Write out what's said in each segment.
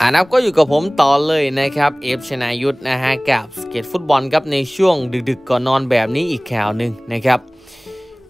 อานับก็อยู่กับผมต่อเลยนะครับเอฟชนายุทธนะฮะกับสะเก็ดฟุตบอลครับในช่วงดึกๆก่อนนอนแบบนี้อีกข่าวหนึ่งนะครับ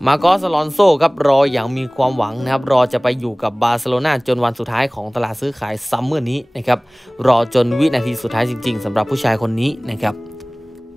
มาร์กอส อลอนโซครับรออย่างมีความหวังนะครับรอจะไปอยู่กับบาร์เซโลนาจนวันสุดท้ายของตลาดซื้อขายซัมเมอร์นี้นะครับรอจนวินาทีสุดท้ายจริง ๆสำหรับผู้ชายคนนี้นะครับ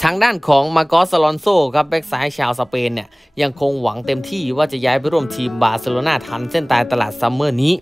ทางด้านของมาร์กอส อลอนโซครับแบ็กซ้ายชาวสเปนเนี่ยยังคงหวังเต็มที่ว่าจะย้ายไปร่วมทีมบาร์เซโลนาทันเส้นตายตลาดซัมเมอร์นี้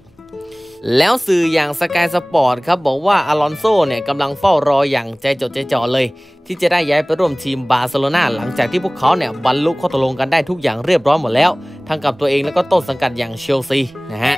แล้วสื่ออย่างสกายสปอร์ตครับบอกว่าอลอนโซเนี่ยกำลังเฝ้ารออย่างใจจดใจจ่อเลย ที่จะได้ย้ายไปร่วมทีมบาร์เซโลนาหลังจากที่พวกเขาเนี่ยบรรลุข้อตกลงกันได้ทุกอย่างเรียบร้อยหมดแล้ว ทั้งกับตัวเองแล้วก็ต้นสังกัดอย่างเชลซีนะฮะ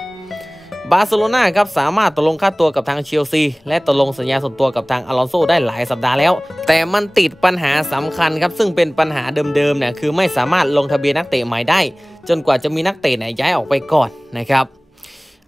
บาร์เซโลนาครับสามารถตกลงค่าตัวกับทางเชลซี และตกลงสัญญาส่วนตัวกับทางอลอนโซได้หลายสัปดาห์แล้ว แต่มันติดปัญหาสำคัญครับ ซึ่งเป็นปัญหาเดิมๆเนี่ยคือไม่สามารถลงทะเบียนนักเตะใหม่ได้ จนกว่าจะมีนักเตะเนี่ยย้ายออกไปก่อนนะครับ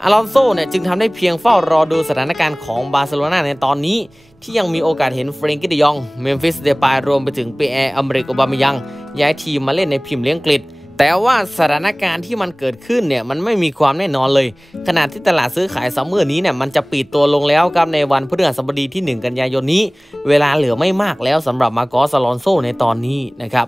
อาลอนโซ่เนี่ยจึงทำได้เพียงเฝ้ารอดูสถานการณ์ของบาร์เซโลนาในตอนนี้ ที่ยังมีโอกาสเห็นเฟรงกี้เดอ ยอง เมมฟิสเดปายรวมไปถึงปิแอร์ เอเมอริกโอบาเมยอง ย้ายทีมมาเล่นในพรีเมียร์ลีกอังกฤษแต่ว่าสถานการณ์ที่มันเกิดขึ้นเนี่ยมันไม่มีความแน่นอนเลย ขณะที่ตลาดซื้อขายซัมเมอร์นี้เนี่ยมันจะปิดตัวลงแล้วครับในวันพฤหัสบดีที่ 1 กันยายนนี้ เวลาเหลือไม่มากแล้วสำหรับมาร์กอส อลอนโซในตอนนี้นะครับ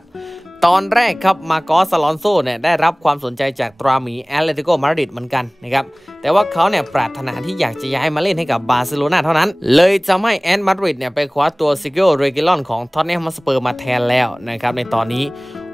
ตอนแรกครับมาร์กอส อลอนโซเนี่ยได้รับความสนใจจากตราหมีแอตเลติโกมาดริดเหมือนกันนะครับแต่ว่าเขาเนี่ยปรารถนาที่อยากจะย้ายมาเล่นให้กับบาร์เซโลนาเท่านั้น เลยทำให้แอตมาดริดเนี่ยไปคว้าตัวเซร์คิโอเรกิลอนของท็อตแนมสเปอร์มาแทนแล้วนะครับในตอนนี้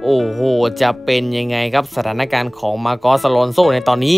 โอ้โห จะเป็นยังไงครับสถานการณ์ของมาร์กอส อลอนโซในตอนนี้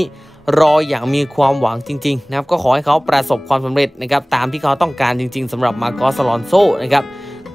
รออย่างมีความหวังจริงๆนะครับก็ขอให้เขาประสบความสำเร็จนะครับตามที่เขาต้องการจริง ๆสำหรับมาร์กอส อลอนโซนะครับ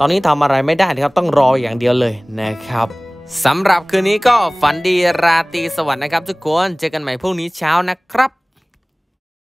ตอนนี้ทำอะไรไม่ได้นะครับต้องรออย่างเดียวเลยนะครับ สำหรับคืนนี้ก็ฝันดีราตรีสวัสดิ์นะครับทุกคน เจอกันใหม่พรุ่งนี้เช้านะครับ